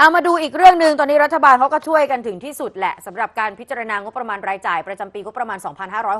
เอามาดูอีกเรื่องหนึ่งตอนนี้รัฐบาลเขาก็ช่วยกันถึงที่สุดแหละสำหรับการพิจารณางบประมาณรายจ่าย ประจำปีงบประมาณ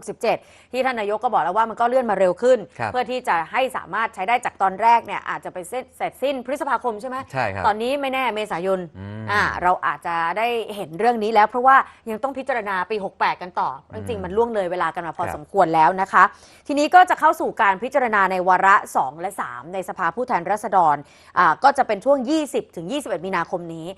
2567 ที่ท่านนายกก็บอกแล้วว่ามันก็เลื่อนมาเร็วขึ้น ครับ เพื่อที่จะให้สามารถใช้ได้จากตอนแรกเนี่ยอาจจะไปเสร็จเสร็จสิ้นพฤษภาคมใช่ไหมใช่ครับ ตอนนี้ไม่แน่เมษายนอืม อ่าเราอาจจะได้เห็นเรื่องนี้แล้ว เพราะว่ายังต้องพิจารณาปี 68 กันต่อจริงๆมันล่วงเลยเวลากันมาพอครับ สมควรแล้วนะคะ ทีนี้ก็จะเข้าสู่การพิจารณาในวาระ 2 และ 3 ในสภาผู้แทนราษฎรอ่าก็จะเป็นช่วง 20ถึง21 มีนาคมนี้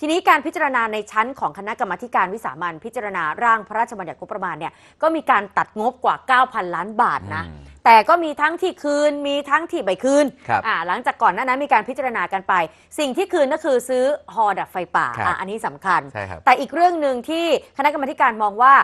ทีนี้การพิจารณาในชั้นของคณะกรรมาธิการวิสามัญพิจารณาร่างพระราชบัญญัติงบประมาณเนี่ยก็มีการตัดงบกว่า 9,000 ล้านบาทนะอืมแต่ก็มีทั้งที่คืนมีทั้งที่ไม่คืนครับอ่าหลังจากก่อนหน้านั้นมีการพิจารณากันไป สิ่งที่คืนก็คือซื้อฮอดับไฟป่าครับอะอันนี้สำคัญใช่ครับแต่อีกเรื่องหนึ่งที่คณะกรรมาธิการมองว่า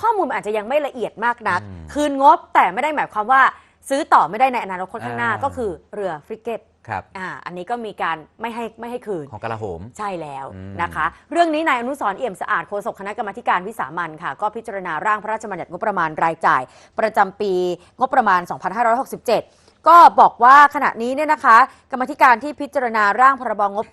ข้อมูลมันอาจจะยังไม่ละเอียดมากนักอืมคืนงบแต่ไม่ได้หมายความว่า ซื้อต่อไม่ได้ในอนาคตข้างหน้าอ่าก็คือเรือฟริเกต ครับอ่าอันนี้ก็มีการไม่ให้ไม่ให้คืน ของกลาโหม ใช่แล้วอืม นะคะ เรื่องนี้นายอนุสรณ์เอี่ยมสะอาดโฆษกคณะกรรมาธิการวิสามันค่ะ ก็พิจารณาร่างพระราชบัญญัติงบประมาณรายจ่าย ประจำปีงบประมาณ 2567 ก็บอกว่าขณะนี้เนี่ยนะคะ กรรมาธิการที่พิจารณาร่างพรบงบ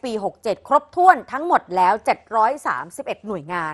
ปี 67 ครบถ้วนทั้งหมดแล้ว 731 หน่วยงาน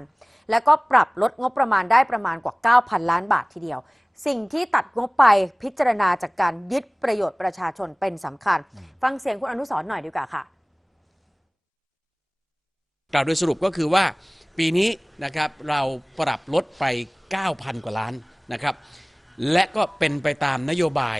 แล้วก็ปรับลดงบประมาณได้ประมาณกว่า 9,000 ล้านบาททีเดียว สิ่งที่ตัดงบไปพิจารณาจากการยึดประโยชน์ประชาชนเป็นสำคัญ ฟังเสียงคุณอนุสรณ์หน่อยดีกว่าค่ะกล่าวโดยสรุปก็คือว่าปีนี้นะครับเราปรับลดไป 9,000 กว่าล้านนะครับ และก็เป็นไปตามนโยบาย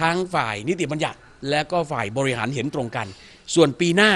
ทั้งฝ่ายนิติบัญญัติ และก็ฝ่ายบริหารเห็นตรงกัน ส่วนปีหน้า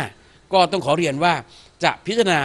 ก็ต้องขอเรียนว่าจะพิจารณา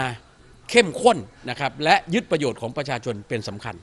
เข้มข้นนะครับและยึดประโยชน์ของประชาชนเป็นสำคัญ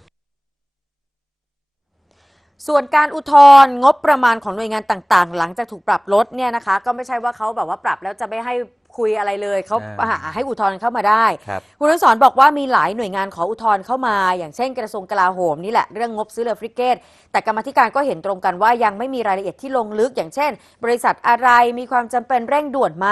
ส่วนการอุทธรณ์งบประมาณของหน่วยงานต่างๆ หลังจากถูกปรับลดเนี่ยนะคะ ก็ไม่ใช่ว่าเขาแบบว่าปรับแล้วจะไม่ให้คุยอะไรเลยเขาอ่าหาให้อุทธรณ์เข้ามาได้ ครับ คุณอนุสรณ์บอกว่ามีหลายหน่วยงานขออุทธรณ์เข้ามา อย่างเช่นกระทรวงกลาโหมนี่แหละเรื่องงบซื้อเรือฟริเกต แต่กรรมาธิการก็เห็นตรงกันว่ายังไม่มีรายละเอียดที่ลงลึกอย่างเช่น บริษัทอะไรมีความจำเป็นเร่งด่วนไหม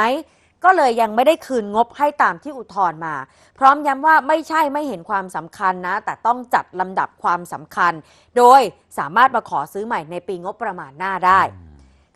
ก็เลยยังไม่ได้คืนงบให้ตามที่อุทธรณ์มา พร้อมย้ำว่าไม่ใช่ไม่เห็นความสำคัญนะ แต่ต้องจัดลำดับความสำคัญ โดยสามารถมาขอซื้อใหม่ในปีงบประมาณหน้าได้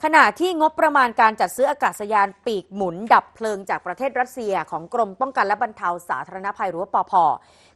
ขณะที่งบประมาณการจัดซื้ออากาศยานปีกหมุนดับเพลิงจากประเทศรัสเซีย ของกรมป้องกันและบรรเทาสาธารณภัยหรือว่าปพ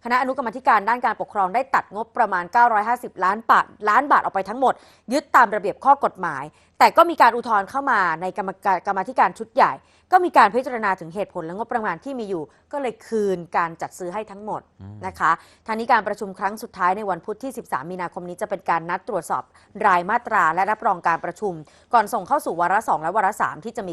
คณะอนุกรรมาธิการด้านการปกครองได้ตัดงบประมาณ 950 ล้านบาทล้านบาทออกไปทั้งหมด ยึดตามระเบียบข้อกฎหมาย แต่ก็มีการอุทธรณ์เข้ามาในกรรมการกรรมาธิการชุดใหญ่ ก็มีการพิจารณาถึงเหตุผลและงบประมาณที่มีอยู่ ก็เลยคืนการจัดซื้อให้ทั้งหมดนะคะทางนี้การประชุมครั้งสุดท้ายในวันพุธที่ 13 มีนาคมนี้จะเป็นการนัดตรวจสอบรายมาตราและรับรองการประชุม ก่อนส่ง่งเข้าสู่วาระสองและวาระสามที่จะมี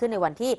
ขึ้นในวันที่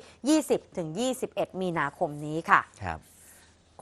20ถึง21 มีนาคมนี้ค่ะ ครับ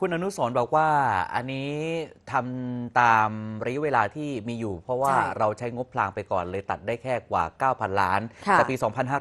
คุณอนุสรณ์บอกว่าอันนี้ทำตามระยะเวลาที่มีอยู่ เพราะว่าใช่เราใช้งบพลางไปก่อนเลยตัดได้แค่กว่า 9,000 ล้าน ค่ะ แต่ปี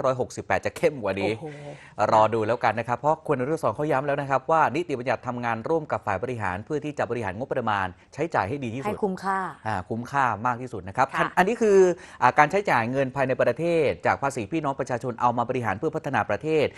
2568 จะเข้มกว่านี้ โอ้โห รอดูแล้วกันนะครับ เพราะคุณอนุสรณ์เขาย้ำแล้วนะครับ ว่านิติบัญญัติทำงานร่วมกับฝ่ายบริหาร เพื่อที่จะบริหารงบประมาณ ใช้จ่ายให้ดีที่ให้สุดคุ้มค่า อ่าคุ้มค่ามากที่สุดนะครับค่ะ อันอันนี้คืออาการใช้จ่ายเงินภายในประเทศ จากภาษีพี่น้องประชาชนเอามาบริหารเพื่อพัฒนาประเทศ